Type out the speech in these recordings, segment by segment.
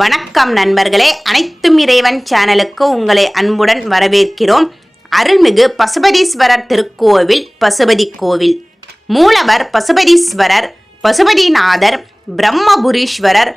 வணக்கம் நண்பர்களே. அனைத்தும் இறைவன் சேனலுக்கு உங்களை அன்புடன் வரவேற்கிறோம். அருள்மிகு பசுபதீஸ்வரர் திருக்கோவில் பசுபதி கோவில். மூலவர் பசுபதீஸ்வரர் பசுபதிநாதர் பிரம்மபுரீஸ்வரர்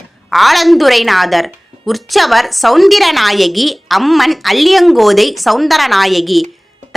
ஆலந்துரைநாதர். உற்சவர் சௌந்திரநாயகி அம்மன் அள்ளியங்கோதை சௌந்தரநாயகி.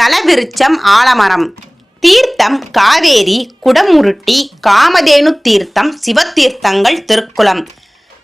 தலவிருச்சம் ஆலமரம். தீர்த்தம் காவேரி குடமுருட்டி காமதேனு தீர்த்தம் சிவதீர்த்தங்கள் திருக்குளம்.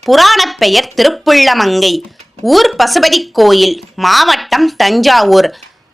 புராணப் பெயர் திருப்புள்ளமங்கை. ஊர் பசுபதி கோயில் மாவட்டம் தஞ்சாவூர்.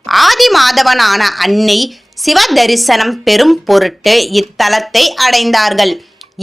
ஆதி மாதவனான அன்னை சிவ தரிசனம் பெறும் பொருட்டு இத்தலத்தை அடைந்தார்கள்.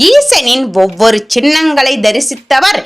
ஈசனின் ஒவ்வொரு சின்னங்களை தரிசித்தவர்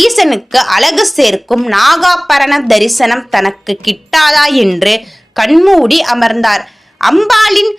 ஈசனுக்கு அழகு சேர்க்கும் நாகாபரண தரிசனம் தனக்கு கிட்டாதா என்று கண்மூடி அமர்ந்தார். அம்பாளின்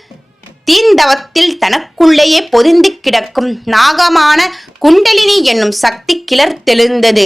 தீந்தவத்தில் தனக்குள்ளேயே பொதிந்து கிடக்கும் நாகமான குண்டலினி என்னும் சக்தி கிளர்த்தெழுந்தது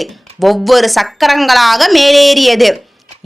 ஒவ்வொரு சக்கரங்களாக மேலேறியது.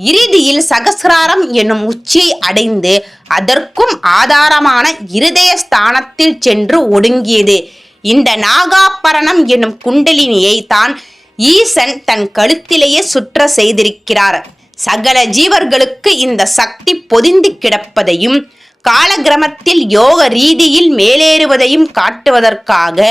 இறுதியில் சகசிராரம் என்னும் உச்சியை அடைந்து அதற்கும் ஆதாரமான இருதய ஸ்தானத்தில் சென்று ஒடுங்கியது. இந்த நாகாபரணம் என்னும் குண்டலினியை தான் ஈசன் தன் கழுத்திலேயே சுற்ற செய்திருக்கிறார். சகல ஜீவர்களுக்கு இந்த சக்தி பொதிந்து கிடப்பதையும் காலகிரமத்தில் யோக ரீதியில் மேலேறுவதையும் காட்டுவதற்காக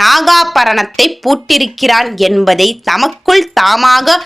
நாகாபரணத்தை பூட்டிருக்கிறான் என்பதை தமக்குள் தாமாக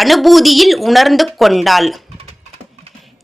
அனுபூதியில் உணர்ந்து கொண்டாள்.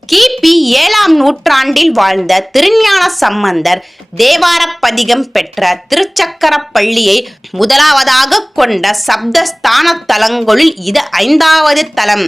கிபி ஏழாம் நூற்றாண்டில் வாழ்ந்த திருஞான சம்பந்தர் தேவார பதிகம் பெற்ற திருச்சக்கர பள்ளியை முதலாவதாக கொண்ட சப்தஸ்தான தலங்களுள் இது ஐந்தாவது தலம்.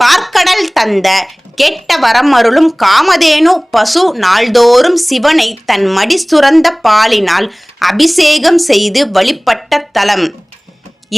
பார்க்கடல் தந்த கேட்ட வரமருளும் காமதேனு பசு நாள்தோறும் சிவனை தன் மடி சுரந்த பாலினால் அபிஷேகம் செய்து வழிபட்ட தலம்.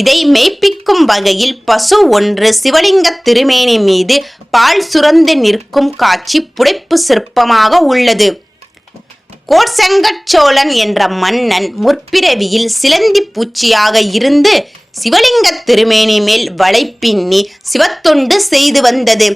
இதை மெய்ப்பிக்கும் வகையில் பசு ஒன்று சிவலிங்க திருமேனி மீது பால் சுரந்து நிற்கும் காட்சி புடைப்பு சிற்பமாக உள்ளது. கோட்சங்கச்சோழன் என்ற மன்னன் முற்பிறவியில் சிலந்தி பூச்சியாக இருந்து சிவலிங்க திருமேனி மேல் வலை பின்னி சிவத்தொண்டு செய்து வந்தது.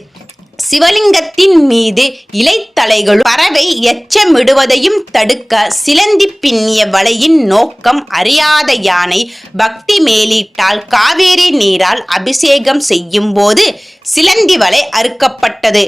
சிவலிங்கத்தின் மீது இலைத்தலைகளும் பறவை எச்சமிடுவதையும் தடுக்க சிலந்தி பின்னிய வலையின் நோக்கம் அறியாத யானை பக்தி மேலிட்டால் காவேரி நீரால் அபிஷேகம் செய்யும் போது சிலந்தி வலை அறுக்கப்பட்டது.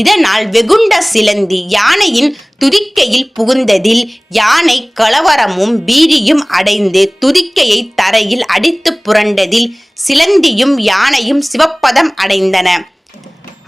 இதனால் வெகுண்ட சிலந்தி யானையின் துதிக்கையில் புகுந்ததில் யானை கலவரமும் பீதியும் அடைந்து துதிக்கையை தரையில் அடித்து புரண்டதில் சிலந்தியும் யானையும் சிவப்பதம் அடைந்தன.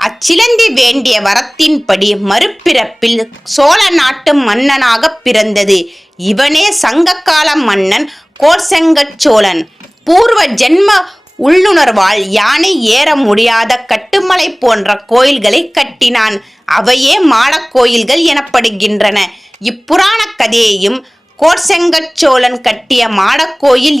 அச்சிலந்தி வேண்டிய வரத்தின்படி மறுபிறப்பில் சோழ நாட்டு மன்னனாக பிறந்தது. இவனே சங்ககால மன்னன் கோர்செங்கச் சோழன். பூர்வ ஜென்ம உள்ளுணர்வால் யானை ஏற முடியாத கட்டுமலை போன்ற கோயில்களை கட்டினான். அவையே மாடக் கோயில்கள் எனப்படுகின்றன. இப்புராண கதையையும் கோட்செங்கச் சோழன் கட்டிய மாடக்கோயில்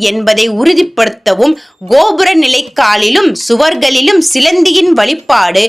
என்பதை உறுதிப்படுத்தவும் கோபுர நிலைக்காலிலும் சுவர்களிலும் சிலந்தியின் வழிபாடு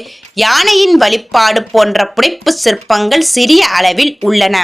யானையின் வழிபாடு போன்ற புடைப்பு சிற்பங்கள் சிறிய அளவில் உள்ளன.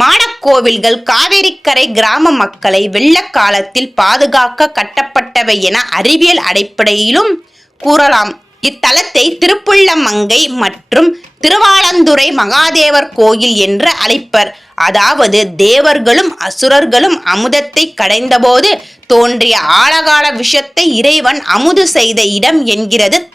மாடக்கோவில்கள் காவேரிக்கரை கிராம மக்களை வெள்ள காலத்தில் பாதுகாக்க கட்டப்பட்டவை என அறிவியல் அடிப்படையிலும் கூறலாம். இத்தலத்தை திருப்புள்ளமங்கை மற்றும் திருவாளந்துறை மகாதேவர் கோயில் என்று அழைப்பர். அதாவது தேவர்களும் அசுரர்களும் அமுதத்தை கடைந்தபோது தோன்றிய ஆழகால விஷத்தை இறைவன் அமுது செய்த இடம் என்கிறது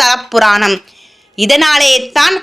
தலப்புராணம். இதனாலே தான்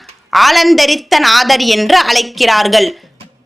ஆலந்தரித்த நாதர் என்று அழைக்கிறார்கள்.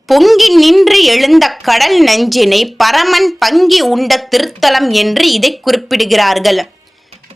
பொங்கி நின்று எழுந்த கடல் நஞ்சினை பரமன் பங்கி உண்ட திருத்தலம் என்று இதை குறிப்பிடுகிறார்கள்.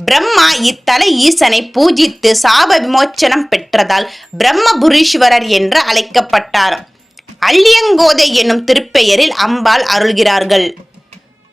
பிரம்மா இத்தல ஈசனை பூஜித்து சாப விமோச்சனம் பெற்றதால் பிரம்மபுரீஸ்வரர் என்று அழைக்கப்பட்டார். அள்ளியங்கோதை என்னும் திருப்பெயரில் அம்பாள் அருள்கிறார்கள்.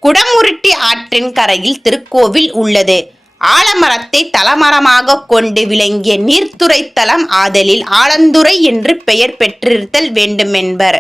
குடமுருட்டி ஆற்றின் கரையில் திருக்கோவில் உள்ளது. ஆலமரத்தை தலமரமாக கொண்டு விளங்கிய நீர்த்துறை தலம் ஆதலில் ஆலந்துறை என்று பெயர் பெற்றிருத்தல் வேண்டுமென்பர்.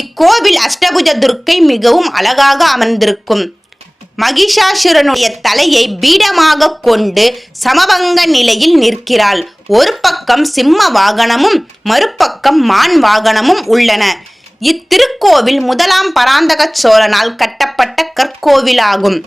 இக்கோவில் அஷ்டபுஜ துர்க்கை மிகவும் அழகாக அமர்ந்திருக்கும். மகிஷாசுரனுடைய தலையை பீடமாக கொண்டு சமபங்க நிலையில் நிற்கிறாள். ஒரு பக்கம் சிம்ம வாகனமும் மறுபக்கம் மான் வாகனமும் உள்ளன. இத்திருக்கோவில் முதலாம் பராந்தக சோழனால் கட்டப்பட்ட கற்கோவிலாகும்.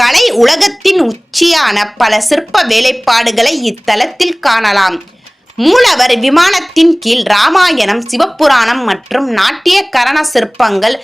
கலை உலகத்தின் உச்சியான பல சிற்ப வேலைப்பாடுகளை இத்தலத்தில் காணலாம். மூலவர் விமானத்தின் கீழ் ராமாயணம் சிவபுராணம் மற்றும் நாட்டிய கரண சிற்பங்கள்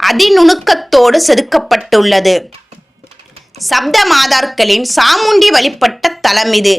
அதிநுணுக்கத்தோடு செதுக்கப்பட்டுள்ளது. சப்த மாதார்களின் சாமுண்டி வழிபட்ட தலம் இது.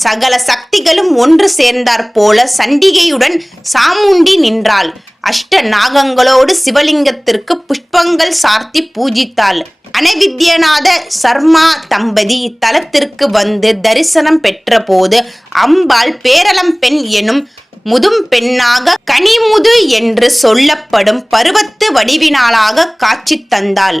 சகல சக்திகளும் ஒன்று சேர்ந்தாற் போல சண்டிகையுடன் சாமுண்டி நின்றாள். அஷ்ட நாகங்களோடு சிவலிங்கத்திற்கு புஷ்பங்கள் சார்த்தி பூஜித்தாள். அனவித்யநாத சர்மா தம்பதி இத்தலத்திற்கு வந்து தரிசனம் பெற்றபோது அம்பாள் பேரளம் பெண் எனும் முதும் பெண்ணாக கனிமுது என்று சொல்லப்படும் பருவத்து வடிவினாளாக காட்சி தந்தாள்.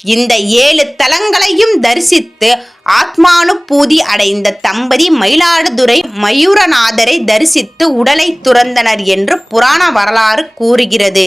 இந்த ஏழு தலங்களையும் தரிசித்து ஆத்மானுபூதி அடைந்த தம்பதி மயிலாடுதுறை மயூரநாதரை தரிசித்து உடலை துறந்தனர் என்று புராண வரலாறு கூறுகிறது.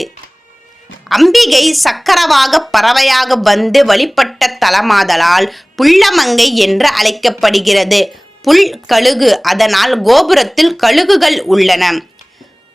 அம்பிகை சக்கரவாக பறவையாக வந்து வழிபட்ட தலமாதலால் புள்ளமங்கை என்று அழைக்கப்படுகிறது. புல் கழுகு. அதனால் கோபுரத்தில் கழுகுகள் உள்ளன.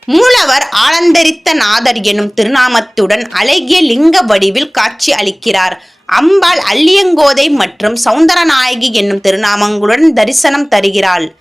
மூலவர் ஆலந்தரித்த நாதர் எனும் திருநாமத்துடன் அழகிய லிங்க வடிவில் காட்சி அளிக்கிறார். அம்பாள் அல்லியங்கோதை மற்றும் சௌந்தரநாயகி என்னும் திருநாமங்களுடன் தரிசனம் தருகிறாள்.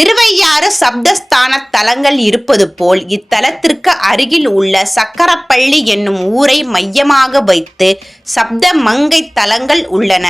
திருவையாறு சப்தஸ்தான தலங்கள் இருப்பது போல் இத்தலத்திற்கு அருகில் உள்ள சக்கரப்பள்ளி என்னும் ஊரை மையமாக வைத்து சப்த மங்கை தலங்கள் உள்ளன.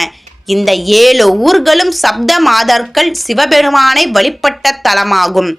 இந்த ஏழு ஊர்களும் சப்த மாதர்கள் சிவபெருமானை வழிபட்ட தலமாகும்.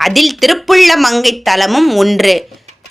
அதில் திருப்புள்ள மங்கை தலமும் ஒன்று.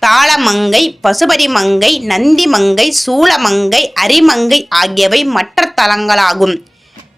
தாளமங்கை பசுபதி மங்கை நந்தி மங்கை சூளமங்கை அரிமங்கை ஆகியவை மற்ற தலங்களாகும்.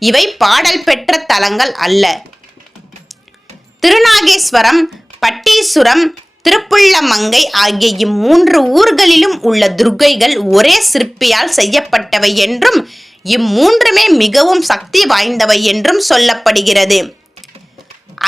இவை பாடல் பெற்ற தலங்கள் அல்ல. திருநாகேஸ்வரம் பட்டீசுரம் திருப்புள்ளமங்கை ஆகிய இம்மூன்று ஊர்களிலும் உள்ள துர்க்கைகள் ஒரே சிற்பியால் செய்யப்பட்டவை என்றும் இம்மூன்றுமே மிகவும் சக்தி வாய்ந்தவை என்றும் சொல்லப்படுகிறது.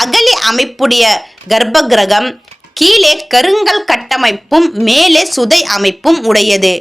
அகலி அமைப்புடைய கர்ப்பகிரகம் கீழே கருங்கல் கட்டமைப்பும் மேலே சுதை அமைப்பும் உடையது.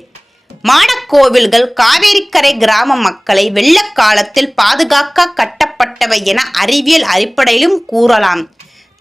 மாடக்கோவில்கள் காவேரிக்கரை கிராம மக்களை வெள்ளக்காலத்தில் பாதுகாக்க கட்டப்பட்டவை என அறிவியல் அடிப்படையிலும் கூறலாம்.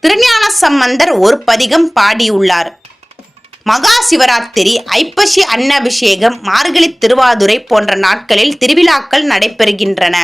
திருஞான சம்பந்தர் ஒரு பதிகம் பாடியுள்ளார். மகா சிவராத்திரி ஐப்பசி அன்னபிஷேகம் மார்கழி திருவாதுரை போன்ற நாட்களில் திருவிழாக்கள் நடைபெறுகின்றன.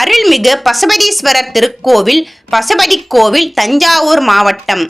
அருள்மிகு பசுபதீஸ்வரர் திருக்கோவில் பசுபதி கோவில் தஞ்சாவூர் மாவட்டம்.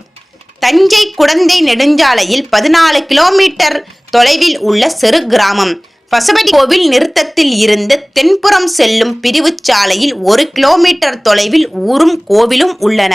தஞ்சை குடந்தை நெடுஞ்சாலையில் பதினாலு கிலோமீட்டர் தொலைவில் உள்ள சிறு கிராமம். பசுபதி கோவில் நிறுத்தத்தில் இருந்து தென்புறம் செல்லும் பிரிவுச் சாலையில் ஒரு கிலோமீட்டர் தொலைவில் ஊரும் கோவிலும் உள்ளன.